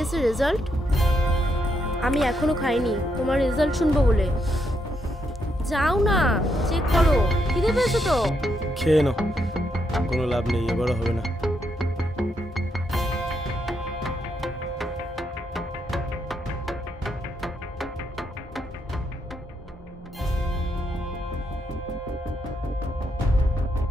এর রেজাল্ট আমি এখনও খাইনি, তোমার রেজাল্ট শুনব বলে। যাও না চেক করো। খিদে পেয়েছ তো? খেয়ে নাও, কোনো লাভ নেই, এবারও হবে না।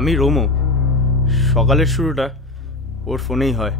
আমি রোমো। সকালের শুরুটা ওর ফোনেই হয়।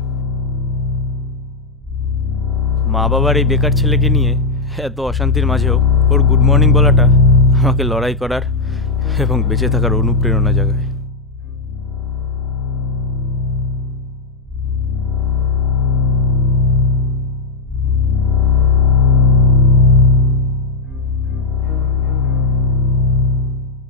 মা বাবার এই বেকার ছেলেকে নিয়ে এত অশান্তির মাঝেও ওর গুড মর্নিং বলাটা আমাকে লড়াই করার এবং বেঁচে থাকার অনুপ্রেরণা জাগায়।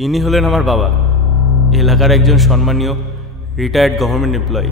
ইনি হলেন আমার বাবা। এলাকার একজন সম্মানীয় রিটায়ার্ড গভর্নমেন্ট এমপ্লয়ি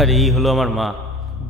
আর এই হলো আমার মা।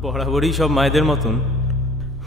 বরাবরই সব মায়েদের মতন।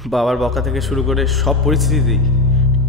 বাবার বকা থেকে শুরু করে সব পরিস্থিতিতেই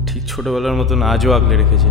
ঠিক ছোটবেলার মতন আজও আগলে রেখেছে।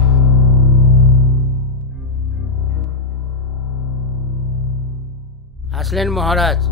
আসলেন মহারাজ।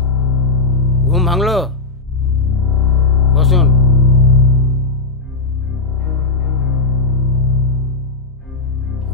ঘুম ভাঙলো? বসুন।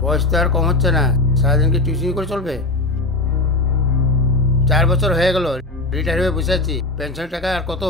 বয়স তো আর কম হচ্ছে না। সারাদিন কি টিউশন করে চলবে? চার বছর হয়ে গেল রিটায়ার হয়ে বসে আছি। পেনশন টাকা আর কত?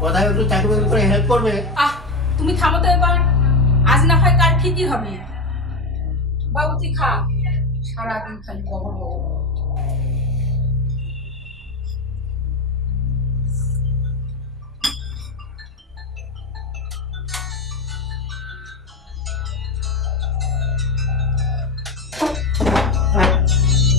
কোথায় একটু চাকরি করে হেল্প করবে? আহ, তুমি থামো তো এবার। আজ না হয় হবে। বাবু, তুই খা। সারাদিন খালি বগর বগর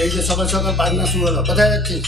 এই যে সকাল সকাল বাজনা শুরু হলো কোথায় যাচ্ছিস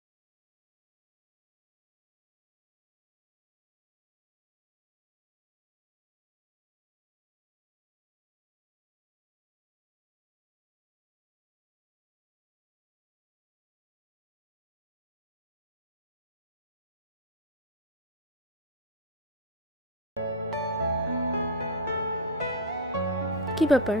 কি ব্যাপার?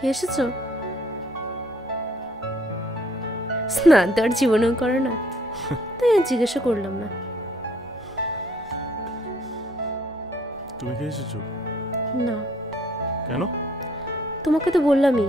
কে এসেছ? স্নান তো আর জীবনেও করে না। তাই আর জিজ্ঞাসা করলাম না। তুমি কি এসেছ? না। কেন? তোমাকে তো বললামই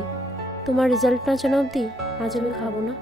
তোমার রেজাল্ট না জানা অবধি আজ আমি খাব না।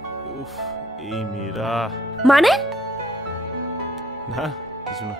উফ এই মেয়েরা। মানে? না কিছু না।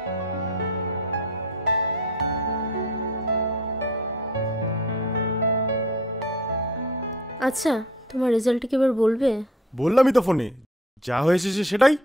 আচ্ছা তোমার রেজাল্ট কি এবার বলবে? বললামই তো ফোনে। যা হয়ে এসেছে সেটাই।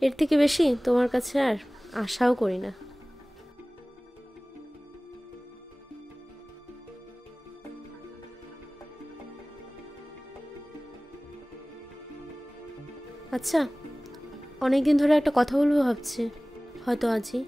এর থেকে বেশি তোমার কাছে আর আশাও করি না। আচ্ছা অনেকদিন ধরে একটা কথা বলব ভাবছি। হয়তো আজই।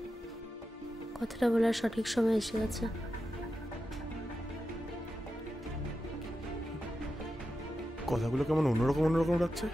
কথাটা বলার সঠিক সময় এসে গেছে। কথাগুলো কেমন অন্যরকম অন্যরকম লাগছে?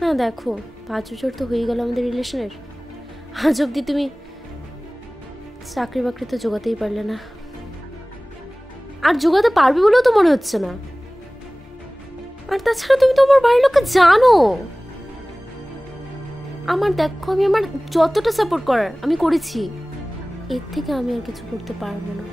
না, দেখো, পাঁচ বছর তো হয়ে গেল আমাদের রিলেশনের। আজ অবধি তুমি চাকরি বাকরি তো জোগাতেই পারলে না। আর জোগাতে পারবে বলেও তো মনে হচ্ছে না। আর তাছাড়া তুমি তো আমার বাড়ির লোককে জানো। আমার দেখো, আমি আমার যতটা সাপোর্ট করার আমি করেছি। এর থেকে আমি আর কিছু করতে পারব না।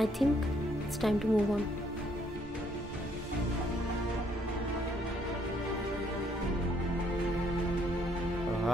I think it's time to move on.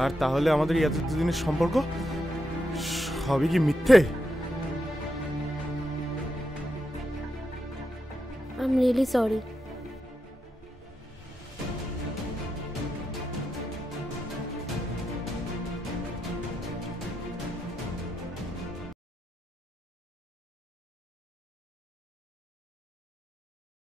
আর তাহলে আমাদের এতদিনের এত দিনের সম্পর্ক? সবই কি মিথ্যে? আই এম রিয়েলি সরি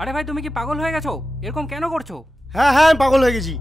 আরে ভাই তুমি কি পাগল হয়ে গেছো? এরকম কেন করছ? হ্যাঁ হ্যাঁ আমি পাগল হয়ে গেছি।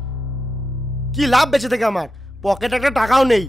কি লাভ বেঁচে থেকে আমার? পকেটে একটা টাকাও নেই।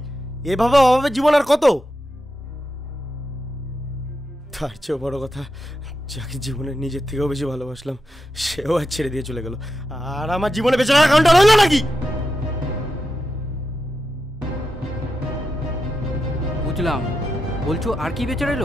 এভাবে অভাবে জীবন আর কত? তার চেয়েও বড় কথা যাকে জীবনে নিজের থেকেও বেশি ভালোবাসলাম সেও আর ছেড়ে দিয়ে চলে গেল। আর আমার জীবনে বেঁচে থাকার কারণটা রইল নাকি? বুঝলাম। বলছো আর কি বেঁচে রইল?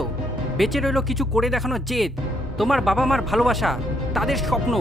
বেঁচে রইল কিছু করে দেখানোর জেদ। তোমার বাবা মার ভালোবাসা। তাদের স্বপ্ন।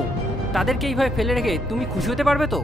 তাদেরকে এইভাবে ফেলে রেখে তুমি খুশি হতে পারবে তো?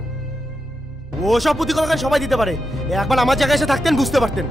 ও সব প্রতিকলকান সবাই দিতে পারে। একবার আমার জায়গায় এসে থাকতেন, বুঝতে পারতেন।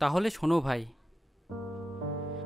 তাহলে শোনো ভাই।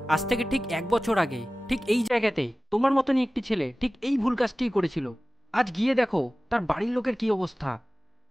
আজ থেকে ঠিক এক বছর আগে, ঠিক এই জায়গাতে তোমার মতনই একটি ছেলে ঠিক এই ভুল কাজটিই করেছিল। আজ গিয়ে দেখো, তার বাড়ির লোকের কি অবস্থা।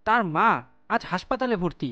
তার মা আজ হাসপাতালে ভর্তি,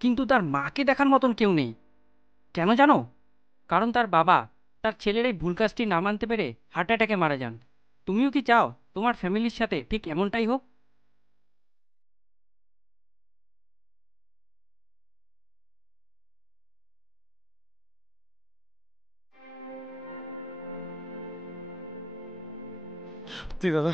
কিন্তু তার মাকে দেখার মতন কেউ নেই। কেন জানো? কারণ তার বাবা তার ছেলের এই ভুল কাজটি না মানতে পেরে হার্ট অ্যাটাকে মারা যান। তুমিও কি চাও তোমার ফ্যামিলির সাথে ঠিক এমনটাই হোক? সত্যি দাদা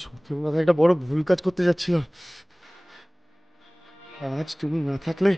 ঝুঁকির মাথায় একটা বড় ভুল কাজ করতে যাচ্ছিলাম আজ তুমি না থাকলে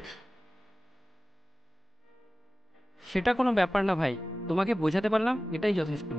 সেটা কোনো ব্যাপার না ভাই তোমাকে বোঝাতে পারলাম এটাই যথেষ্ট।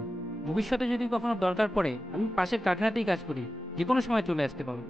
ভবিষ্যতে যদি কখনো দরকার পড়ে আমি পাশের কারখানাতেই কাজ করি যে কোনো সময় চলে আসতে পারো।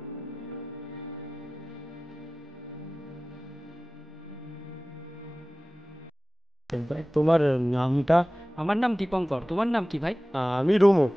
তোমার নামটা? আমার নাম দীপঙ্কর তোমার নাম কি ভাই? আমি রুমো।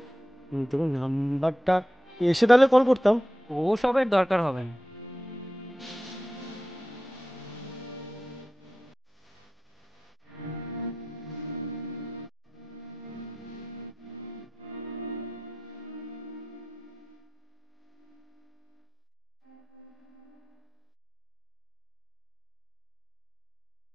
নাম্বারটা এসে তাহলে কল করতাম। ও সবের দরকার হবে না।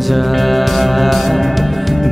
সোজা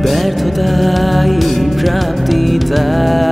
ব্যর্থতাই প্রাপ্তি তাই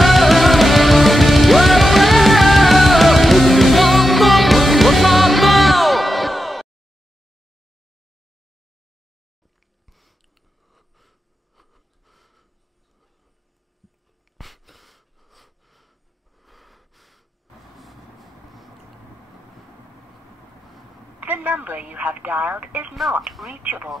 reachable.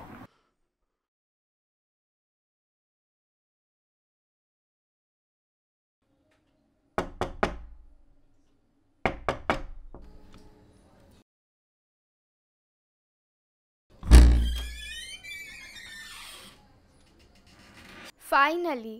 ফাইনালি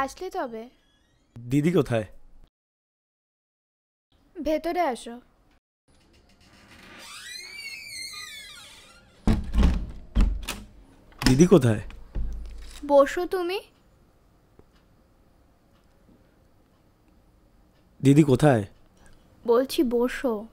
আসলে তবে। দিদি কোথায়? ভেতরে আসো। দিদি কোথায়? বসো তুমি। দিদি কোথায়? বলছি বসো।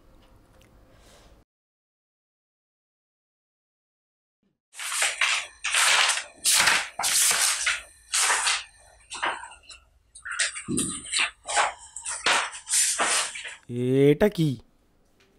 এটা কি?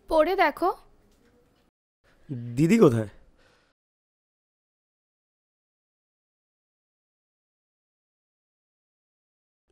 পড়ে দেখো। দিদি কোথায়?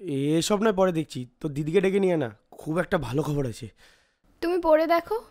এসব নয় পরে দেখছি। তো দিদিকে ডেকে নিয়ে না খুব একটা ভালো খবর আছে। তুমি পড়ে দেখো।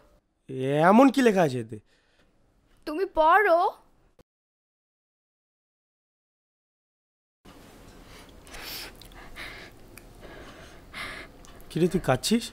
এমন কি লেখা আছে এতে? তুমি পড়ো। কিরে তুই কাঁদছিস?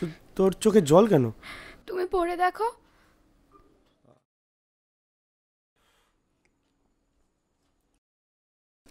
তো- তোর চোখে জল কেন? তুমি পড়ে দেখো।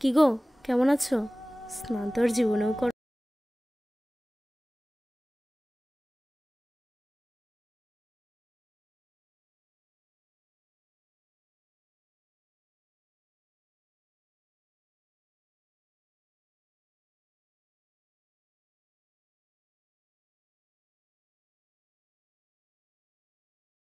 কি গো? কেমন আছো? স্নান তো আর জীবনেও কর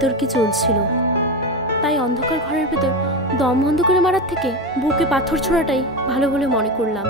ভেতর কি চলছিল? তাই অন্ধকার ঘরের ভেতর দম বন্ধ করে মারার থেকে বুকে পাথর ছোড়াটাই ভালো বলে মনে করলাম।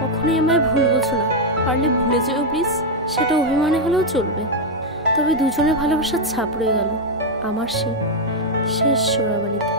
কখনোই আমায় ভুল বোঝো না। পারলে ভুলে যেও, প্লিজ। সেটা অভিমানে হলেও চলবে। তবে দুজনের ভালোবাসার ছাপ রয়ে গেল আমার সে শেষ চোরাবালিতে।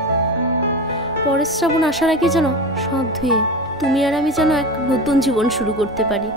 পরের শ্রাবণ আসার আগে যেন সব ধুয়ে তুমি আর আমি যেন এক নতুন জীবন শুরু করতে পারি।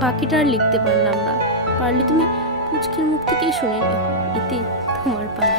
বাকিটা আর লিখতে পারলাম না। পারলে তুমি পুচকির মুখ থেকেই শুনিনি এতে তোমার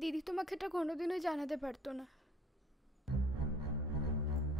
দিদি তোমাকে এটা কোনোদিনই জানাতে পারতো না।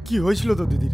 কি হয়েছিল তো দিদির?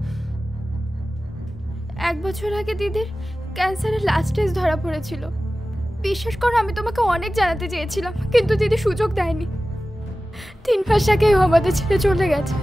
এক বছর আগে দিদির ক্যান্সারের লাস্ট স্টেজ ধরা পড়েছিল। বিশ্বাস করো আমি তোমাকে অনেক জানাতে চেয়েছিলাম কিন্তু দিদি সুযোগ দেয়নি। তিন মাস আগেই ও আমাদের ছেড়ে চলে গেছে।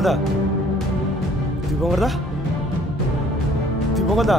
দীপঙ্কর দা দীপঙ্কর দা দীপঙ্কর দা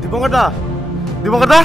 দীপঙ্কর দা দীপঙ্কর দা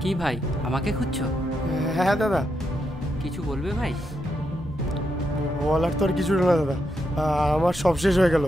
কি ভাই আমাকে খুঁজছো? হ্যাঁ দাদা। কিছু বলবে ভাই? বলার তো আর কিছু না দাদা। আমার সব শেষ হয়ে গেল।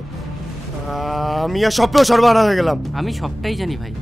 আমি আর সবটাও সর্বহারা হয়ে গেলাম। আমি সবটাই জানি ভাই।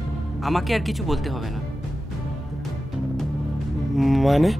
আমাকে আর কিছু বলতে হবে না। মানে?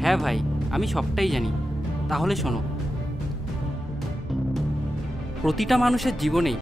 হ্যাঁ ভাই আমি সবটাই জানি। তাহলে শোনো। প্রতিটা মানুষের জীবনেই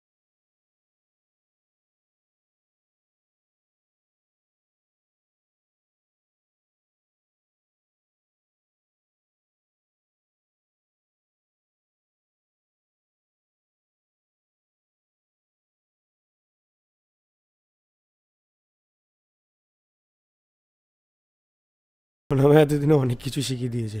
হয় এতদিনে অনেক কিছু শিখিয়ে দিয়েছে।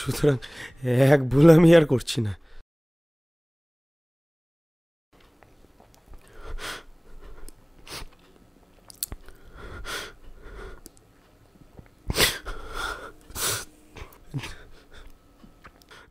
সুতরাং এক ভুল আমি আর করছি না।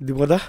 দীপঙ্কর দা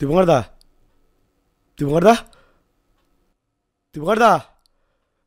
দীপঙ্কর দা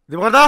দীপঙ্কর দা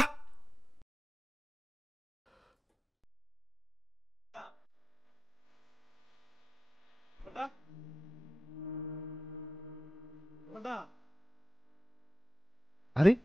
আরে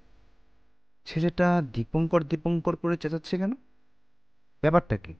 ছেলেটা দীপঙ্কর দীপঙ্কর করে চেঁচাচ্ছে কেন? ব্যাপারটা কি?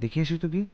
দেখে এসি তো গিয়ে।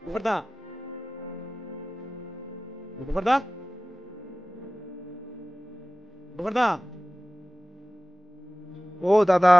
দীপঙ্করদা দীপঙ্করদা দীপঙ্করদা ও দাদা।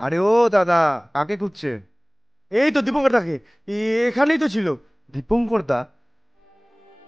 আরে ও দাদা কাকে খুঁজছে? এই তো দীপঙ্করদাকে। এখানেই তো ছিল। দীপঙ্কর দা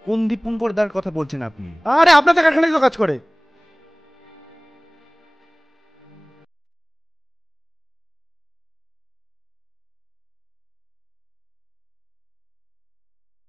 কোন দীপঙ্কর দার কথা বলছেন আপনি? আরে আপনাদের কারখানায় তো কাজ করে।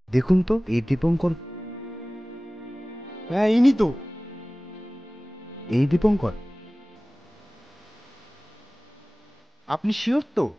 দেখুন তো এই দীপঙ্কর হ্যাঁ ইনি তো। এই দীপঙ্কর। আপনি শিওর তো?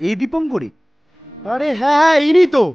এই দীপঙ্করই? আরে হ্যাঁ হ্যাঁ ইনি তো।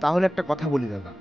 তাহলে একটা কথা বলি দাদা।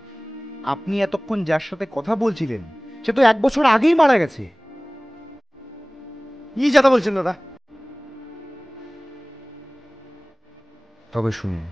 আপনি এতক্ষণ যার সাথে কথা বলছিলেন সে তো এক বছর আগেই মারা গেছে। ই যাতা বলছেন দাদা? তবে শুনুন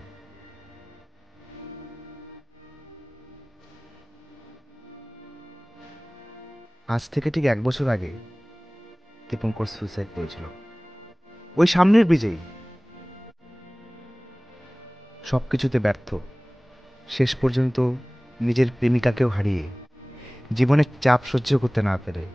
আজ থেকে ঠিক এক বছর আগে দীপঙ্কর সুইসাইড করেছিল। ওই সামনের ব্রিজেই সব কিছুতে ব্যর্থ। শেষ পর্যন্ত নিজের প্রেমিকাকেও হারিয়ে জীবনের চাপ সহ্য করতে না পেরে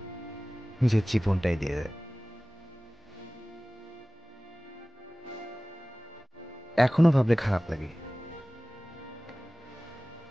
নিজের জীবনটাই দিয়ে দেয়। এখনও ভাবলে খারাপ লাগে।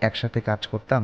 একসাথে কাজ করতাম,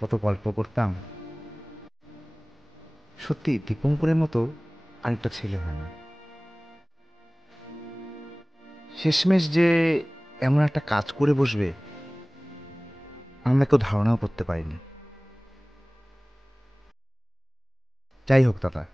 কত গল্প করতাম সত্যি দীপঙ্করের মতো আরেকটা ছেলে হয় না। শেষমেশ যে এমন একটা কাজ করে বসবে, আমরা কেউ ধারণাও করতে পারিনি। যাই হোক দাদা,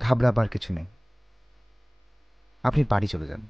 ঘাবড়াবার কিছু নেই। আপনি বাড়ি চলে যান।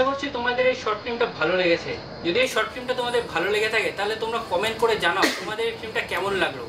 আশা করছি তোমাদের এই শর্ট ফিল্মটা ভালো লেগেছে। যদি এই শর্ট ফিল্মটা তোমাদের ভালো লেগে থাকে তাহলে তোমরা কমেন্ট করে জানাও তোমাদের এই ফিল্মটা কেমন লাগল।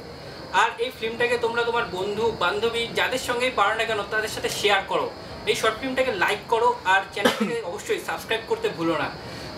আর এই ফিল্মটাকে তোমরা তোমার বন্ধু বান্ধবী যাদের সঙ্গেই পারো না কেন তাদের সাথে শেয়ার করো। এই শর্ট ফিল্মটাকে লাইক করো আর চ্যানেলটাকে অবশ্যই সাবস্ক্রাইব করতে ভুলো না।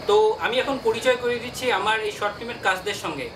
তো আমি এখন পরিচয় করে দিচ্ছি আমার এই শর্ট ফিল্মের কাজদের সঙ্গে।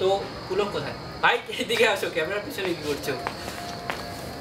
তো পুলক কোথায়? ভাই এদিকে আসো ক্যামেরার পিছনে কি করছ?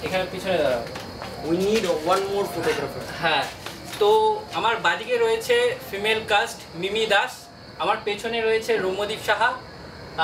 এখানে পিছনে দাঁড়াও। We need one more photographer হ্যাঁ। তো আমার বাদিকে রয়েছে ফিমেল কাস্ট মিমি দাস আমার পেছনে রয়েছে রৌমদীপ সাহা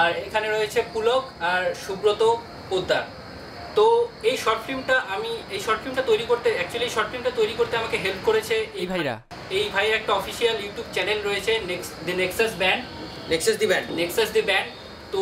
আর এখানে রয়েছে পুলক আর সুব্রত পোদ্দার। তো এই শর্ট ফিল্মটা আমি এই শর্ট ফিল্মটা তৈরি করতে অ্যাকচুয়ালি এই শর্ট ফিল্মটা তৈরি করতে আমাকে হেল্প করেছে এই ভাইরা। এই ভাইয়ের একটা অফিসিয়াল ইউটিউব চ্যানেল রয়েছে next the Nexus band Nexus the band Nexus the band তো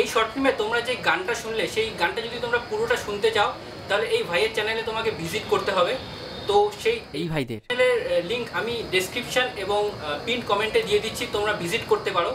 এই শর্ট ফিল্মে তোমরা যে গানটা শুনলে সেই গানটা যদি তোমরা পুরোটা শুনতে চাও তাহলে এই ভাইয়ের চ্যানেলে তোমাকে ভিজিট করতে হবে। তো সেই এই ভাইদের। চ্যানেলের লিঙ্ক আমি ডেসক্রিপশন এবং পিন কমেন্টে দিয়ে দিচ্ছি তোমরা ভিজিট করতে পারো।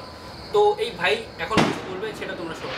তো এই ভাই এখন কিছু বলবে সেটা তোমরা শোনো।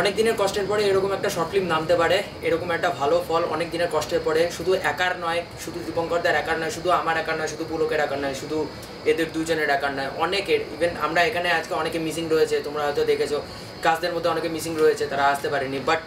অনেক দিনের কষ্টের পরে এরকম একটা শর্ট ফিল্ম নামতে পারে এরকম একটা ভালো ফল অনেক দিনের কষ্টের পরে শুধু একার নয় শুধু দীপঙ্করদার একার নয় শুধু আমার একার নয় শুধু পুলকের একার নয় শুধু এদের দুজনের একার নয় অনেকের ইভেন আমরা এখানে আজকে অনেকে মিসিং রয়েছে তোমরা হয়তো দেখেছ কাজদের মধ্যে অনেকে মিসিং রয়েছে তারা আসতে পারেনি বাট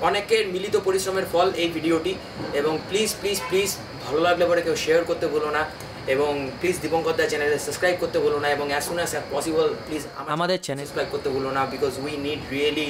অনেকের মিলিত পরিশ্রমের ফল এই ভিডিওটি এবং প্লিজ প্লিজ প্লিজ ভালো লাগলে পরে কেউ শেয়ার করতে বলো না এবং প্লিজ দীপঙ্কর দা চ্যানেলে সাবস্ক্রাইব করতে বলো না এবং as soon as possible please আমাদের চ্যানেল সাবস্ক্রাইব করতে বলো না because we need really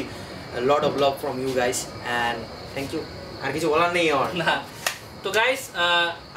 lot of love from you guys and thank you আর কিছু বলার নেই আমার? না। তো গাইস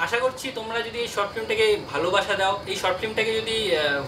আশা করছি তোমরা যদি এই শর্ট ফিল্মটাকে ভালোবাসা দাও এই শর্ট ফিল্মটাকে যদি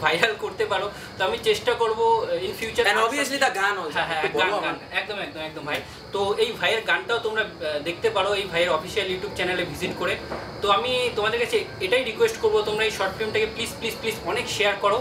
ভাইরাল করতে পারো তো আমি চেষ্টা করব in future And obviously the গান হ্যাঁ হ্যাঁ গান গান একদম একদম একদম ভাই। তো এই ভাইয়ের গানটাও তোমরা দেখতে পারো এই ভাইয়ের অফিসিয়াল ইউটিউব চ্যানেলে ভিজিট করে। তো আমি তোমাদের কাছে এটাই রিকোয়েস্ট করব তোমরা এই শর্ট ফিল্মটাকে প্লিজ প্লিজ প্লিজ অনেক শেয়ার করো।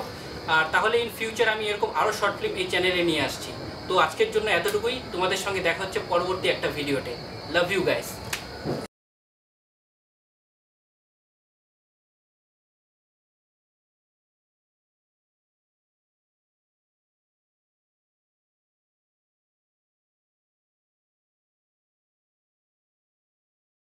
আর তাহলে ইন ফিউচার আমি এরকম আরও শর্ট ফিল্ম এই চ্যানেলে নিয়ে আসছি। তো আজকের জন্য এতটুকুই তোমাদের সঙ্গে দেখা হচ্ছে পরবর্তী একটা ভিডিওতে লাভ ইউ গাইস